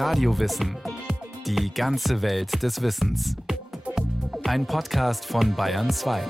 Radiowissen. Die ganze Welt des Wissens. Ein Podcast von Bayern 2.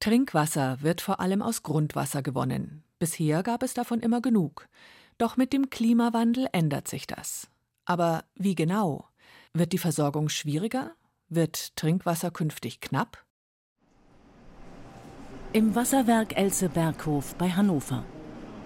Trinkwasser wird vor allem aus Grundwasser gewonnen. Bisher gab es davon immer genug. Doch mit dem Klimawandel ändert sich das. Aber wie genau? Wird die Versorgung schwieriger? Wird Trinkwasser künftig knapp? Im Wasserwerk Else Berghof bei Hannover.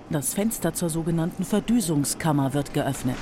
Das Fenster zur sogenannten Verdüsungskammer wird geöffnet.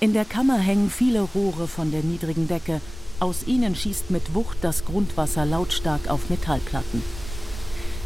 In der Kammer hängen viele Rohre von der niedrigen Decke. Aus ihnen schießt mit Wucht das Grundwasser lautstark auf Metallplatten.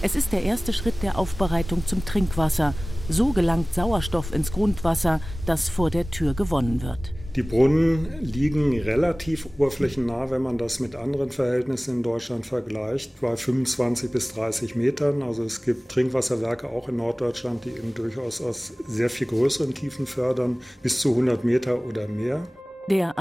Es ist der erste Schritt der Aufbereitung zum Trinkwasser. So gelangt Sauerstoff ins Grundwasser, das vor der Tür gewonnen wird. Die Brunnen liegen relativ oberflächennah, wenn man das mit anderen Verhältnissen in Deutschland vergleicht, bei 25 bis 30 Metern. Also es gibt Trinkwasserwerke auch in Norddeutschland, die eben durchaus aus sehr viel größeren Tiefen fördern, bis zu 100 Meter oder mehr. Der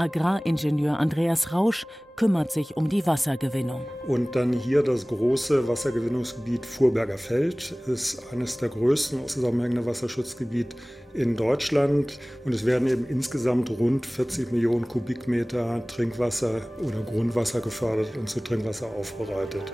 Agraringenieur Andreas Rausch kümmert sich um die Wassergewinnung. Und dann hier das große Wassergewinnungsgebiet Vorberger Feld ist eines der größten zusammenhängenden Wasserschutzgebiete in Deutschland. Und es werden eben insgesamt rund 40 Millionen Kubikmeter Trinkwasser oder Grundwasser gefördert und zu Trinkwasser aufbereitet.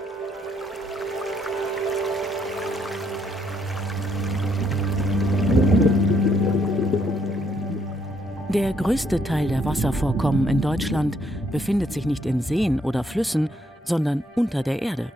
Der größte Teil der Wasservorkommen in Deutschland befindet sich nicht in Seen oder Flüssen, sondern unter der Erde.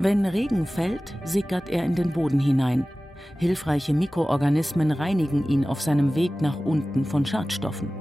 Wenn Regen fällt, sickert er in den Boden hinein. Hilfreiche Mikroorganismen reinigen ihn auf seinem Weg nach unten von Schadstoffen.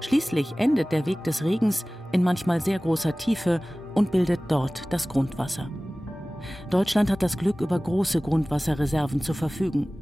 Schließlich endet der Weg des Regens in manchmal sehr großer Tiefe und bildet dort das Grundwasser. Deutschland hat das Glück, über große Grundwasserreserven zu verfügen.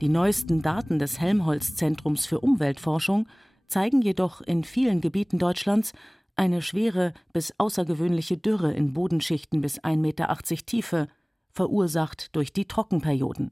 Die neuesten Daten des Helmholtz-Zentrums für Umweltforschung zeigen jedoch in vielen Gebieten Deutschlands eine schwere bis außergewöhnliche Dürre in Bodenschichten bis 1,80 Meter Tiefe, verursacht durch die Trockenperioden.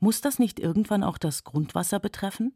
Muss das nicht irgendwann auch das Grundwasser betreffen?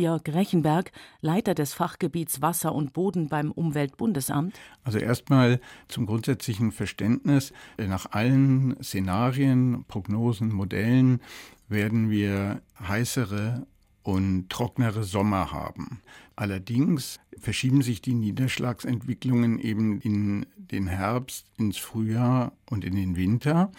Jörg Rechenberg, Leiter des Fachgebiets Wasser und Boden beim Umweltbundesamt. Also erstmal zum grundsätzlichen Verständnis. Nach allen Szenarien, Prognosen, Modellen werden wir heißere und trocknere Sommer haben. Allerdings verschieben sich die Niederschlagsentwicklungen eben in den Herbst, ins Frühjahr und in den Winter.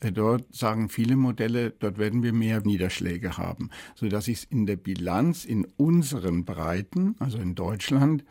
Äh, dort sagen viele Modelle, dort werden wir mehr Niederschläge haben, sodass sich in der Bilanz in unseren Breiten, also in Deutschland,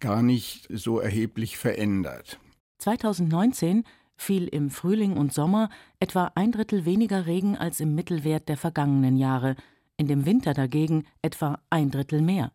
gar nicht so erheblich verändert. 2019 fiel im Frühling und Sommer etwa ein Drittel weniger Regen als im Mittelwert der vergangenen Jahre, in dem Winter dagegen etwa ein Drittel mehr.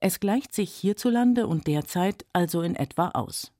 Es gleicht sich hierzulande und derzeit also in etwa aus.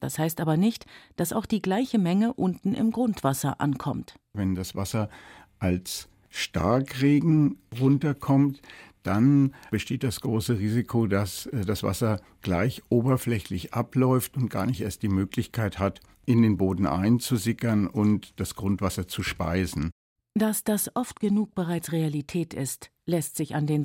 Das heißt aber nicht, dass auch die gleiche Menge unten im Grundwasser ankommt. Wenn das Wasser als Starkregen runterkommt, dann besteht das große Risiko, dass äh, das Wasser gleich oberflächlich abläuft und gar nicht erst die Möglichkeit hat, in den Boden einzusickern und das Grundwasser zu speisen. Dass das oft genug bereits Realität ist, lässt sich an den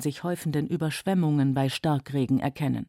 sich häufenden Überschwemmungen bei Starkregen erkennen.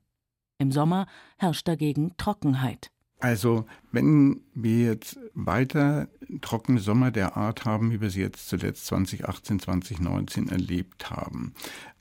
Im Sommer herrscht dagegen Trockenheit. Also, wenn wir jetzt weiter trockene Sommer der Art haben, wie wir sie jetzt zuletzt 2018, 2019 erlebt haben,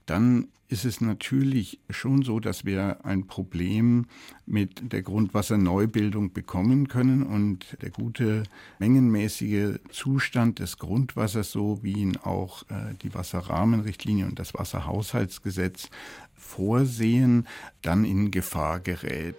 dann ist es natürlich schon so, dass wir ein Problem mit der Grundwasserneubildung bekommen können und der gute mengenmäßige Zustand des Grundwassers, so wie ihn auch äh, die Wasserrahmenrichtlinie und das Wasserhaushaltsgesetz vorsehen, dann in Gefahr gerät.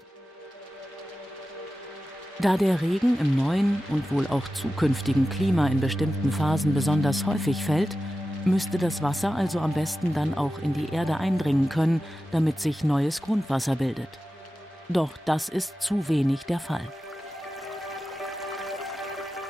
Da der Regen im neuen und wohl auch zukünftigen Klima in bestimmten Phasen besonders häufig fällt, müsste das Wasser also am besten dann auch in die Erde eindringen können, damit sich neues Grundwasser bildet. Doch das ist zu wenig der Fall.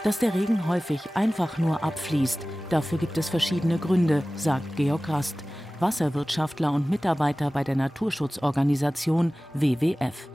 Dass der Regen häufig einfach nur abfließt, dafür gibt es verschiedene Gründe, sagt Georg Rast, Wasserwirtschaftler und Mitarbeiter bei der Naturschutzorganisation WWF.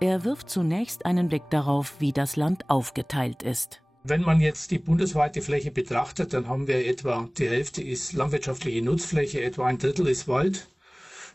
Er wirft zunächst einen Blick darauf, wie das Land aufgeteilt ist. Wenn man jetzt die bundesweite Fläche betrachtet, dann haben wir etwa die Hälfte ist landwirtschaftliche Nutzfläche, etwa ein Drittel ist Wald.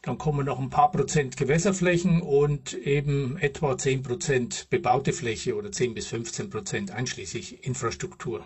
Dann kommen noch ein paar Prozent Gewässerflächen und eben etwa 10 Prozent bebaute Fläche oder 10 bis 15 Prozent einschließlich Infrastruktur.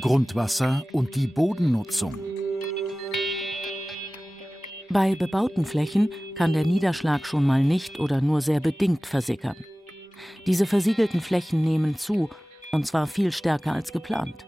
Grundwasser und die Bodennutzung. Bei bebauten Flächen kann der Niederschlag schon mal nicht oder nur sehr bedingt versickern. Diese versiegelten Flächen nehmen zu, und zwar viel stärker als geplant.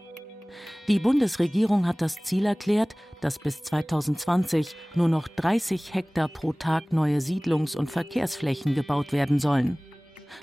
Die Bundesregierung hat das Ziel erklärt, dass bis 2020 nur noch 30 Hektar pro Tag neue Siedlungs- und Verkehrsflächen gebaut werden sollen.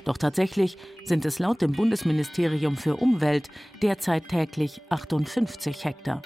Doch tatsächlich sind es laut dem Bundesministerium für Umwelt derzeit täglich 58 Hektar.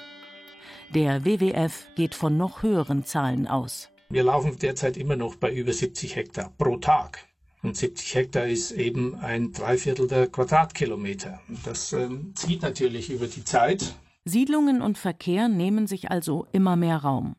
Der WWF geht von noch höheren Zahlen aus. Wir laufen derzeit immer noch bei über 70 Hektar pro Tag. Und 70 Hektar ist eben ein Dreiviertel der Quadratkilometer. Das ähm, zieht natürlich über die Zeit. Siedlungen und Verkehr nehmen sich also immer mehr Raum.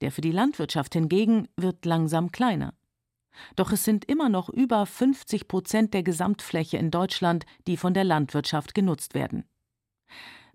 Der für die Landwirtschaft hingegen wird langsam kleiner. Doch es sind immer noch über 50 Prozent der Gesamtfläche in Deutschland, die von der Landwirtschaft genutzt werden.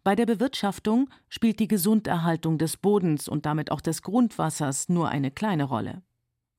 Bei der Bewirtschaftung spielt die Gesunderhaltung des Bodens und damit auch des Grundwassers nur eine kleine Rolle.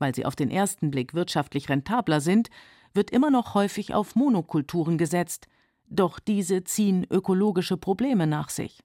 Weil sie auf den ersten Blick wirtschaftlich rentabler sind, wird immer noch häufig auf Monokulturen gesetzt, doch diese ziehen ökologische Probleme nach sich.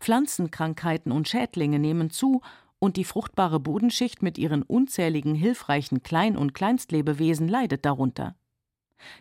Pflanzenkrankheiten und Schädlinge nehmen zu und die fruchtbare Bodenschicht mit ihren unzähligen hilfreichen Klein- und Kleinstlebewesen leidet darunter.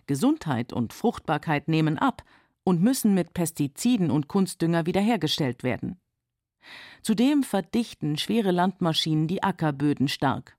Gesundheit und Fruchtbarkeit nehmen ab und müssen mit Pestiziden und Kunstdünger wiederhergestellt werden. Zudem verdichten schwere Landmaschinen die Ackerböden stark.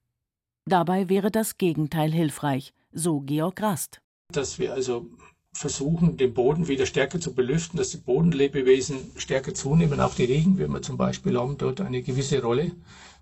Dabei wäre das Gegenteil hilfreich, so Georg Rast. Dass wir also versuchen, den Boden wieder stärker zu belüften, dass die Bodenlebewesen stärker zunehmen. Auch die Regenwürmer zum Beispiel haben dort eine gewisse Rolle,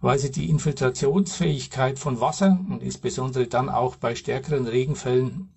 weil sie die Infiltrationsfähigkeit von Wasser und insbesondere dann auch bei stärkeren Regenfällen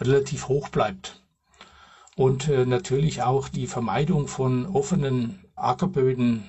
relativ hoch bleibt. Und äh, natürlich auch die Vermeidung von offenen Ackerböden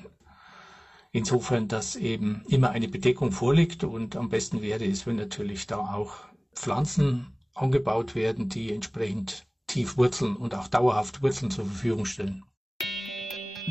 Insofern, dass eben immer eine Bedeckung vorliegt und am besten wäre es, wenn natürlich da auch Pflanzen angebaut werden, die entsprechend tief Wurzeln und auch dauerhaft Wurzeln zur Verfügung stellen.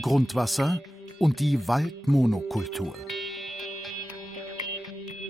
Grundwasser und die Waldmonokultur.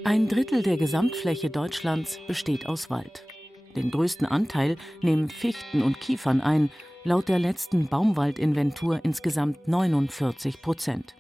Ein Drittel der Gesamtfläche Deutschlands besteht aus Wald. Den größten Anteil nehmen Fichten und Kiefern ein, laut der letzten Baumwaldinventur insgesamt 49 Prozent.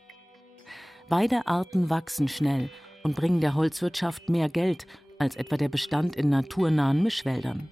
Beide Arten wachsen schnell und bringen der Holzwirtschaft mehr Geld als etwa der Bestand in naturnahen Mischwäldern.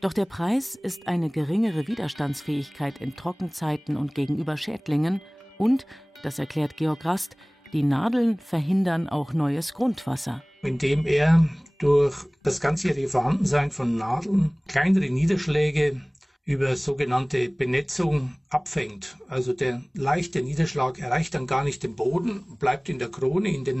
Doch der Preis ist eine geringere Widerstandsfähigkeit in Trockenzeiten und gegenüber Schädlingen und, das erklärt Georg Rast, die Nadeln verhindern auch neues Grundwasser. Indem er durch das ganzjährige Vorhandensein von Nadeln kleinere Niederschläge über sogenannte Benetzung abfängt. Also der leichte Niederschlag erreicht dann gar nicht den Boden, bleibt in der Krone, in den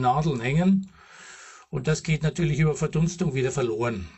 Nadeln hängen. Und das geht natürlich über Verdunstung wieder verloren.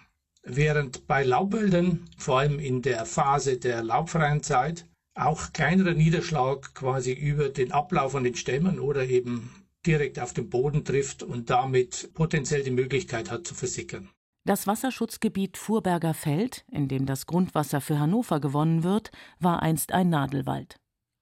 Während bei Laubwäldern, vor allem in der Phase der laubfreien Zeit, auch kleinerer Niederschlag quasi über den Ablauf an den Stämmen oder eben direkt auf den Boden trifft und damit potenziell die Möglichkeit hat zu versickern. Das Wasserschutzgebiet Furberger Feld, in dem das Grundwasser für Hannover gewonnen wird, war einst ein Nadelwald.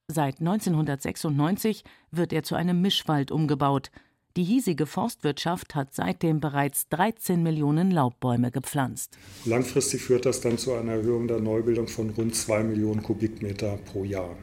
Seit 1996 wird er zu einem Mischwald umgebaut. Die hiesige Forstwirtschaft hat seitdem bereits 13 Millionen Laubbäume gepflanzt. Langfristig führt das dann zu einer Erhöhung der Neubildung von rund 2 Millionen Kubikmeter pro Jahr,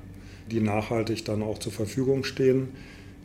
die nachhaltig dann auch zur Verfügung stehen.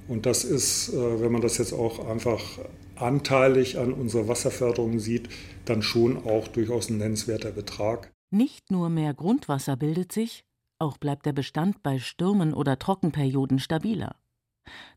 Und das ist, äh, wenn man das jetzt auch einfach anteilig an unserer Wasserförderung sieht, dann schon auch durchaus ein nennenswerter Betrag. Nicht nur mehr Grundwasser bildet sich, auch bleibt der Bestand bei Stürmen oder Trockenperioden stabiler.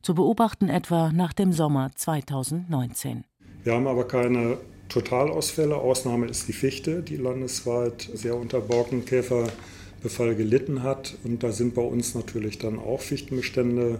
Zu beobachten etwa nach dem Sommer 2019. Wir haben aber keine Totalausfälle. Ausnahme ist die Fichte, die landesweit sehr unter Borkenkäferbefall gelitten hat. Und da sind bei uns natürlich dann auch Fichtenbestände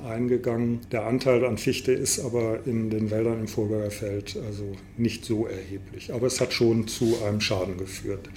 eingegangen. Der Anteil an Fichte ist aber in den Wäldern im Vorberger Feld also nicht so erheblich. Aber es hat schon zu einem Schaden geführt.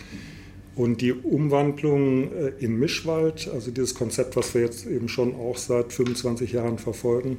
Und die Umwandlung äh, in Mischwald, also dieses Konzept, was wir jetzt eben schon auch seit 25 Jahren verfolgen,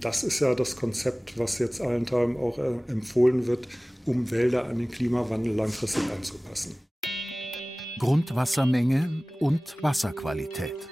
das ist ja das Konzept, was jetzt allenthalben auch äh, empfohlen wird, um Wälder an den Klimawandel langfristig anzupassen. Grundwassermenge und Wasserqualität.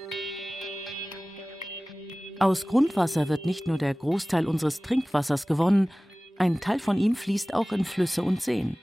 Aus Grundwasser wird nicht nur der Großteil unseres Trinkwassers gewonnen, ein Teil von ihm fließt auch in Flüsse und Seen.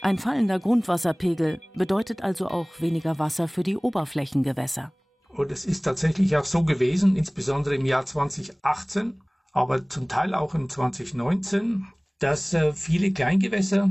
Ein fallender Grundwasserpegel bedeutet also auch weniger Wasser für die Oberflächengewässer. Und es ist tatsächlich auch so gewesen, insbesondere im Jahr 2018, aber zum Teil auch im 2019, dass äh, viele Kleingewässer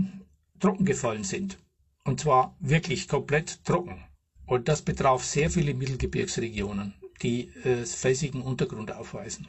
trocken gefallen sind. Und zwar wirklich komplett trocken. Und das betraf sehr viele Mittelgebirgsregionen, die äh, felsigen Untergrund aufweisen.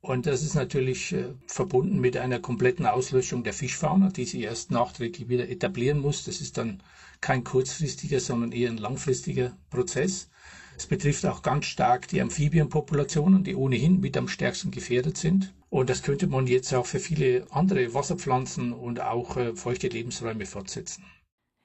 Und das ist natürlich äh, verbunden mit einer kompletten Auslöschung der Fischfauna, die sie erst nachträglich wieder etablieren muss. Das ist dann kein kurzfristiger, sondern eher ein langfristiger Prozess. Es betrifft auch ganz stark die Amphibienpopulationen, die ohnehin mit am stärksten gefährdet sind. Und das könnte man jetzt auch für viele andere Wasserpflanzen und auch äh, feuchte Lebensräume fortsetzen.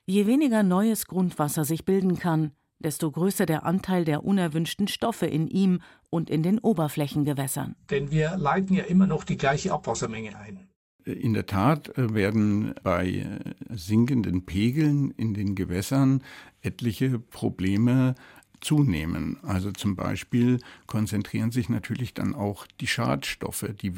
Je weniger neues Grundwasser sich bilden kann, desto größer der Anteil der unerwünschten Stoffe in ihm und in den Oberflächengewässern. Denn wir leiten ja immer noch die gleiche Abwassermenge ein. In der Tat äh, werden bei äh, sinkenden Pegeln in den Gewässern etliche Probleme zunehmen. Also zum Beispiel konzentrieren sich natürlich dann auch die Schadstoffe, die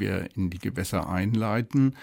wir in die Gewässer einleiten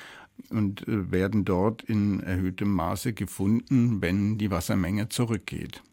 und äh, werden dort in erhöhtem Maße gefunden, wenn die Wassermenge zurückgeht.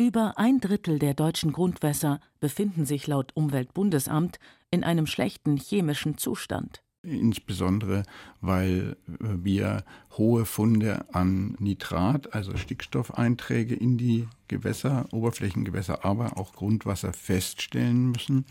Über ein Drittel der deutschen Grundwässer befinden sich laut Umweltbundesamt in einem schlechten chemischen Zustand. Insbesondere, weil äh, wir hohe Funde an Nitrat, also Stickstoffeinträge in die Gewässer, Oberflächengewässer, aber auch Grundwasser feststellen müssen.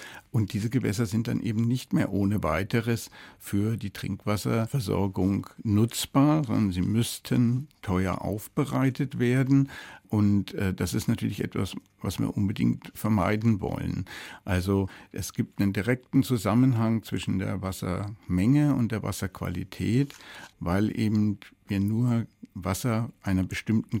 Und diese Gewässer sind dann eben nicht mehr ohne weiteres für die Trinkwasserversorgung nutzbar, sondern sie müssten teuer aufbereitet werden. Und äh, das ist natürlich etwas, was wir unbedingt vermeiden wollen. Also es gibt einen direkten Zusammenhang zwischen der Wassermenge und der Wasserqualität, weil eben wir nur Wasser einer bestimmten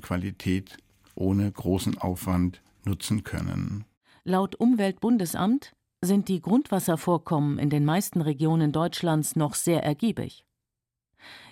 Qualität ohne großen Aufwand nutzen können. Laut Umweltbundesamt sind die Grundwasservorkommen in den meisten Regionen Deutschlands noch sehr ergiebig.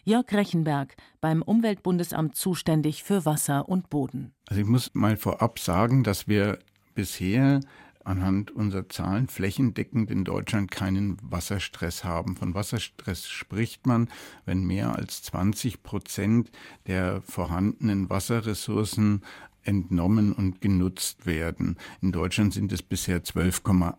Jörg Rechenberg, beim Umweltbundesamt zuständig für Wasser und Boden. Also ich muss mal vorab sagen, dass wir bisher anhand unserer Zahlen flächendeckend in Deutschland keinen Wasserstress haben. Von Wasserstress spricht man, wenn mehr als 20 Prozent der vorhandenen Wasserressourcen entnommen und genutzt werden. In Deutschland sind es bisher 12,8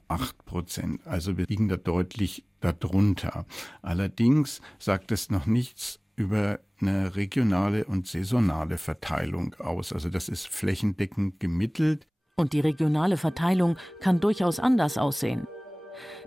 Prozent. Also wir liegen da deutlich darunter. Allerdings sagt es noch nichts über eine regionale und saisonale Verteilung aus. Also das ist flächendeckend gemittelt. Und die regionale Verteilung kann durchaus anders aussehen.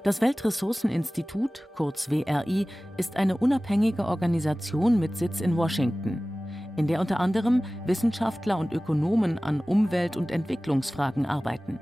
Das Weltressourceninstitut, kurz WRI, ist eine unabhängige Organisation mit Sitz in Washington in der unter anderem Wissenschaftler und Ökonomen an Umwelt- und Entwicklungsfragen arbeiten.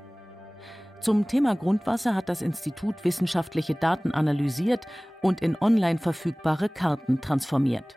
Zum Thema Grundwasser hat das Institut wissenschaftliche Daten analysiert und in online verfügbare Karten transformiert.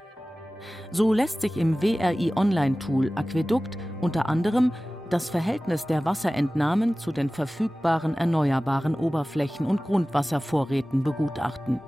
So lässt sich im WRI Online-Tool Aquädukt unter anderem das Verhältnis der Wasserentnahmen zu den verfügbaren erneuerbaren Oberflächen und Grundwasservorräten begutachten.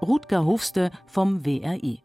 Rutger Hofste vom WRI.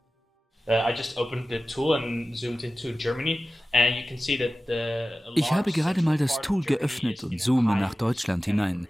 Ich habe gerade mal das Tool geöffnet und zoome nach Deutschland hinein.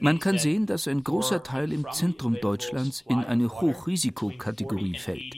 Man kann sehen, dass ein großer Teil im Zentrum Deutschlands in eine Hochrisikokategorie fällt.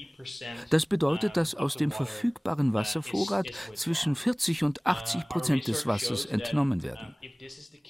Das bedeutet, dass aus dem verfügbaren Wasservorrat zwischen 40 und 80 Prozent des Wassers entnommen werden.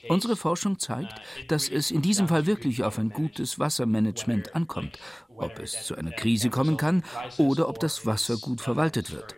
Unsere Forschung zeigt, dass es in diesem Fall wirklich auf ein gutes Wassermanagement ankommt, ob es zu einer Krise kommen kann oder ob das Wasser gut verwaltet wird.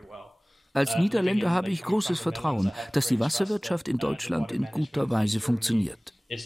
Als Niederländer habe ich großes Vertrauen, dass die Wasserwirtschaft in Deutschland in guter Weise funktioniert. Uh,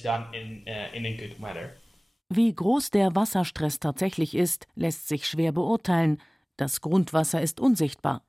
Wie groß der Wasserstress tatsächlich ist, lässt sich schwer beurteilen. Das Grundwasser ist unsichtbar.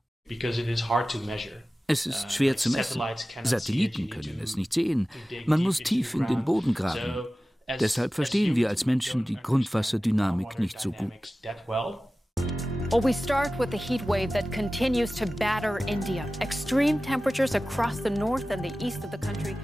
Es ist schwer zu messen. Satelliten können es nicht sehen. Man muss tief in den Boden graben. Deshalb verstehen wir als Menschen die Grundwasserdynamik nicht so gut. Well, we start with the heat wave that continues to batter India. Extreme temperatures across the north and the east of the country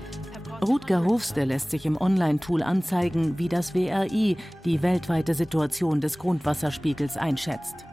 Rutger Hofste lässt sich im Online-Tool anzeigen, wie das WRI die weltweite Situation des Grundwasserspiegels einschätzt.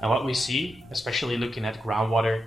Now what we see, especially looking at groundwater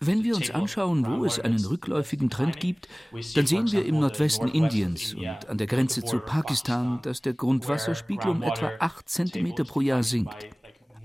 wenn wir uns anschauen, wo es einen rückläufigen Trend gibt, dann sehen wir im Nordwesten Indiens und an der Grenze zu Pakistan, dass der Grundwasserspiegel um etwa 8 cm pro Jahr sinkt.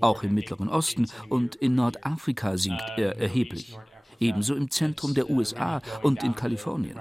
Auch im Mittleren Osten und in Nordafrika sinkt er erheblich. ebenso im Zentrum der USA und in Kalifornien.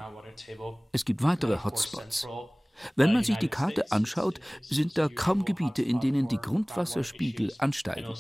Es gibt weitere Hotspots. Wenn man sich die Karte anschaut, sind da kaum Gebiete, in denen die Grundwasserspiegel ansteigen.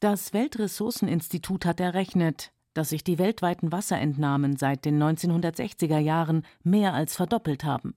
Das Weltressourceninstitut hat errechnet, dass sich die weltweiten Wasserentnahmen seit den 1960er Jahren mehr als verdoppelt haben.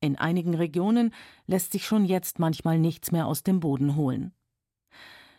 In einigen Regionen lässt sich schon jetzt manchmal nichts mehr aus dem Boden holen.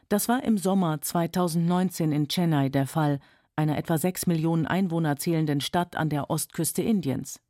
Das war im Sommer 2019 in Chennai der Fall, einer etwa sechs Millionen Einwohner zählenden Stadt an der Ostküste Indiens.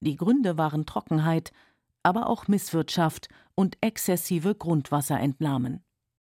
Die Gründe waren Trockenheit, aber auch Misswirtschaft und exzessive Grundwasserentnahmen.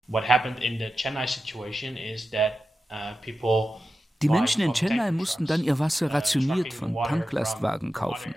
What happened in the Chennai situation is that uh, people die Menschen in Chennai mussten dann ihr Wasser rationiert von Tanklastwagen kaufen.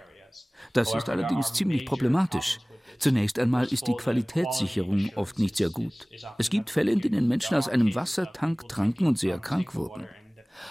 Das ist allerdings ziemlich problematisch. Zunächst einmal ist die Qualitätssicherung oft nicht sehr gut. Es gibt Fälle, in denen Menschen aus einem Wassertank tranken und sehr krank wurden.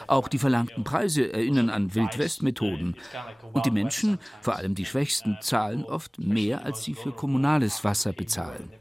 Auch die verlangten Preise erinnern an Wildwest-Methoden. Und die Menschen, vor allem die Schwächsten, zahlen oft mehr, als sie für kommunales Wasser bezahlen.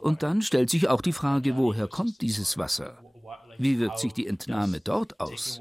Und dann stellt sich auch die Frage, woher kommt dieses Wasser? Wie wirkt sich die Entnahme dort aus?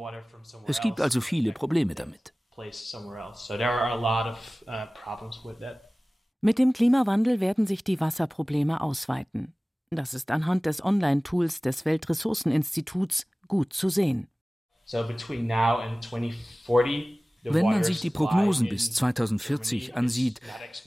Es gibt also viele Probleme damit. Mit dem Klimawandel werden sich die Wasserprobleme ausweiten. Das ist anhand des Online-Tools des Weltressourceninstituts gut zu sehen. Wenn man sich die Prognosen bis 2040 ansieht,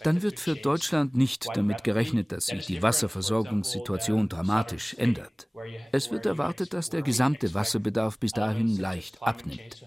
dann wird für Deutschland nicht damit gerechnet, dass sich die Wasserversorgungssituation dramatisch ändert. Es wird erwartet, dass der gesamte Wasserbedarf bis dahin leicht abnimmt.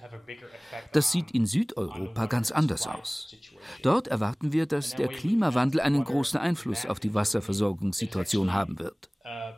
Das sieht in Südeuropa ganz anders aus. Dort erwarten wir, dass der Klimawandel einen großen Einfluss auf die Wasserversorgungssituation haben wird.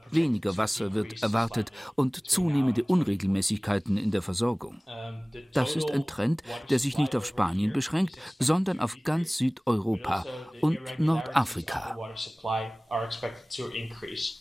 Weniger Wasser wird erwartet und zunehmende Unregelmäßigkeiten in der Versorgung. Das ist ein Trend, der sich nicht auf Spanien beschränkt, sondern auf ganz Südeuropa und Nordafrika.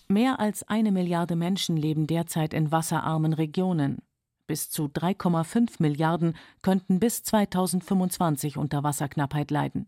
Mehr als eine Milliarde Menschen leben derzeit in wasserarmen Regionen. Bis zu 3,5 Milliarden könnten bis 2025 unter Wasserknappheit leiden.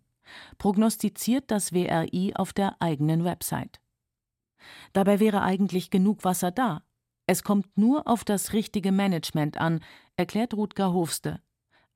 Prognostiziert das WRI auf der eigenen Website. Dabei wäre eigentlich genug Wasser da. Es kommt nur auf das richtige Management an, erklärt Rutger Hofste.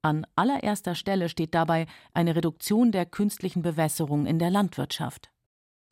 An allererster Stelle steht dabei eine Reduktion der künstlichen Bewässerung in der Landwirtschaft.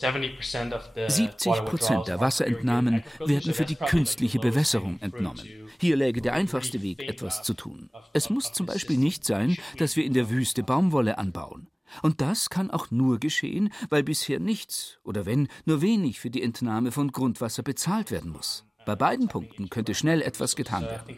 70 Prozent der Wasserentnahmen werden für die künstliche Bewässerung entnommen. Hier läge der einfachste Weg, etwas zu tun. Es muss zum Beispiel nicht sein, dass wir in der Wüste Baumwolle anbauen. Und das kann auch nur geschehen, weil bisher nichts oder wenn nur wenig für die Entnahme von Grundwasser bezahlt werden muss. Bei beiden Punkten könnte schnell etwas getan werden.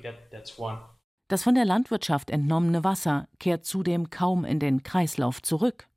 Das von der Landwirtschaft entnommene Wasser kehrt zudem kaum in den Kreislauf zurück.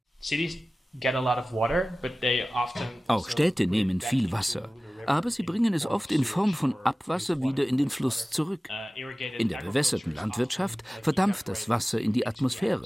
Auch Städte nehmen viel Wasser aber sie bringen es oft in Form von Abwasser wieder in den Fluss zurück. In der bewässerten Landwirtschaft verdampft das Wasser in die Atmosphäre.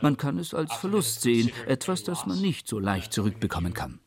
Man kann es als Verlust sehen, etwas, das man nicht so leicht zurückbekommen kann.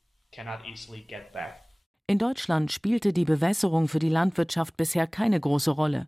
In Deutschland spielte die Bewässerung für die Landwirtschaft bisher keine große Rolle.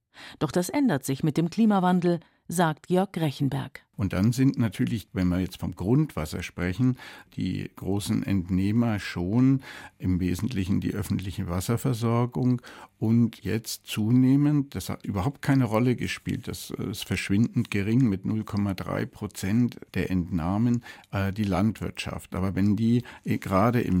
Doch das ändert sich mit dem Klimawandel, sagt Jörg Rechenberg. Und dann sind natürlich, wenn wir jetzt vom Grundwasser sprechen, die großen Entnehmer schon im Wesentlichen die öffentliche Wasserversorgung und jetzt zunehmend, das hat überhaupt keine Rolle gespielt, das ist verschwindend gering mit 0,3 Prozent der Entnahmen, äh, die Landwirtschaft. Aber wenn die äh, gerade im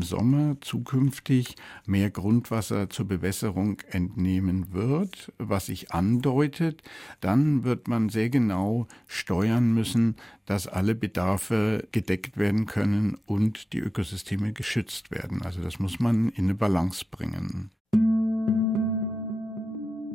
Sommer zukünftig mehr Grundwasser zur Bewässerung entnehmen wird, was sich andeutet, dann wird man sehr genau steuern müssen, müssen, dass alle Bedarfe gedeckt werden können und die Ökosysteme geschützt werden. Also das muss man in eine Balance bringen.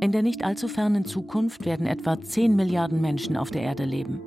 In der nicht allzu fernen Zukunft werden etwa 10 Milliarden Menschen auf der Erde leben.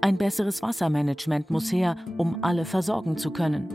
Ein besseres Wassermanagement muss her, um alle versorgen zu können.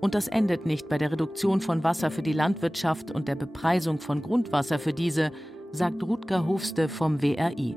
Und das endet nicht bei der Reduktion von Wasser für die Landwirtschaft und der Bepreisung von Grundwasser für diese, sagt Rutger Hofste vom WRI.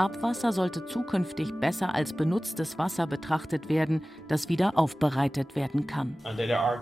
Abwasser sollte zukünftig besser als benutztes Wasser betrachtet werden, das wieder aufbereitet werden kann.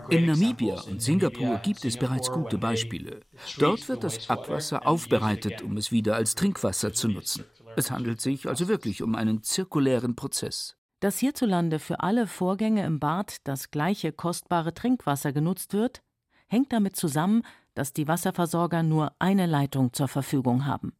In Namibia und Singapur gibt es bereits gute Beispiele. Dort wird das Abwasser aufbereitet, um es wieder als Trinkwasser zu nutzen. Es handelt sich also wirklich um einen zirkulären Prozess. Dass hierzulande für alle Vorgänge im Bad das gleiche kostbare Trinkwasser genutzt wird, hängt damit zusammen, dass die Wasserversorger nur eine Leitung zur Verfügung haben.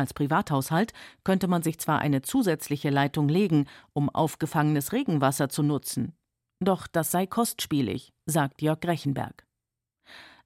Als Privathaushalt könnte man sich zwar eine zusätzliche Leitung legen, um aufgefangenes Regenwasser zu nutzen, doch das sei kostspielig, sagt Jörg Rechenberg.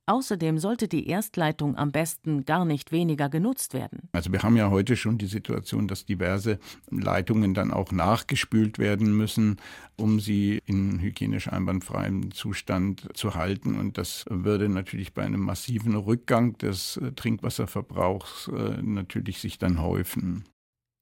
Außerdem sollte die Erstleitung am besten gar nicht weniger genutzt werden. Also wir haben ja heute schon die Situation, dass diverse Leitungen dann auch nachgespült werden müssen, um sie in hygienisch einwandfreiem Zustand zu halten. Und das würde natürlich bei einem massiven Rückgang des äh, Trinkwasserverbrauchs äh, natürlich sich dann häufen.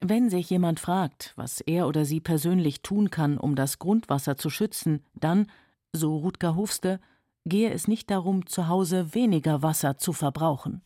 Wenn sich jemand fragt, was er oder sie persönlich tun kann, um das Grundwasser zu schützen, dann, so Rutger Hofste, gehe es nicht darum, zu Hause weniger Wasser zu verbrauchen.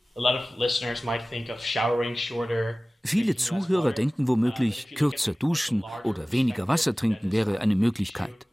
Viele Zuhörer denken womöglich, kürzer duschen oder weniger Wasser trinken wäre eine Möglichkeit.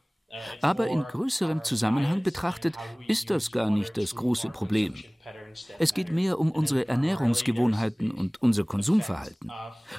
Aber in größerem Zusammenhang betrachtet ist das gar nicht das große Problem. Es geht mehr um unsere Ernährungsgewohnheiten und unser Konsumverhalten.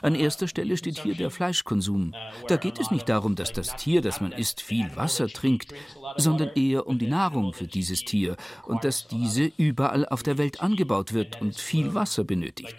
An erster Stelle steht hier der Fleischkonsum. Da geht es nicht darum, dass das Tier, das man isst, viel Wasser trinkt, sondern eher um die Nahrung für dieses Tier und dass diese überall auf der Welt angebaut wird und viel Wasser benötigt.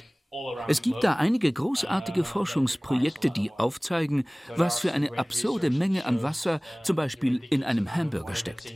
Es gibt da einige großartige Forschungsprojekte, die aufzeigen, was für eine absurde Menge an Wasser zum Beispiel in einem Hamburger steckt.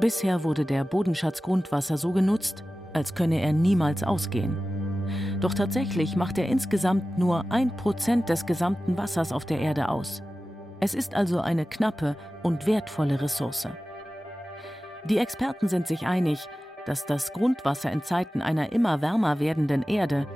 Bisher wurde der Bodenschatz Grundwasser so genutzt, als könne er niemals ausgehen. Doch tatsächlich macht er insgesamt nur ein Prozent des gesamten Wassers auf der Erde aus. Es ist also eine knappe und wertvolle Ressource. Die Experten sind sich einig, dass das Grundwasser in Zeiten einer immer wärmer werdenden Erde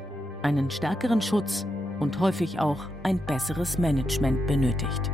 einen stärkeren Schutz und häufig auch ein besseres Management benötigt.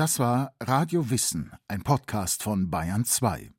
Das war Radio Wissen, ein Podcast von Bayern 2.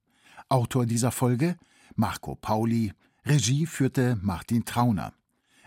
Autor dieser Folge Marco Pauli, Regie führte Martin Trauner.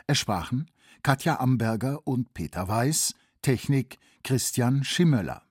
Es sprachen Katja Amberger und Peter Weiß, Technik Christian Schimmöller,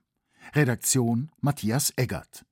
Redaktion Matthias Eggert.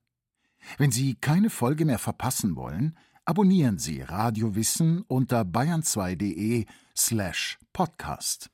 Wenn Sie keine Folge mehr verpassen wollen, abonnieren Sie Radio Wissen unter bayern2.de slash podcast.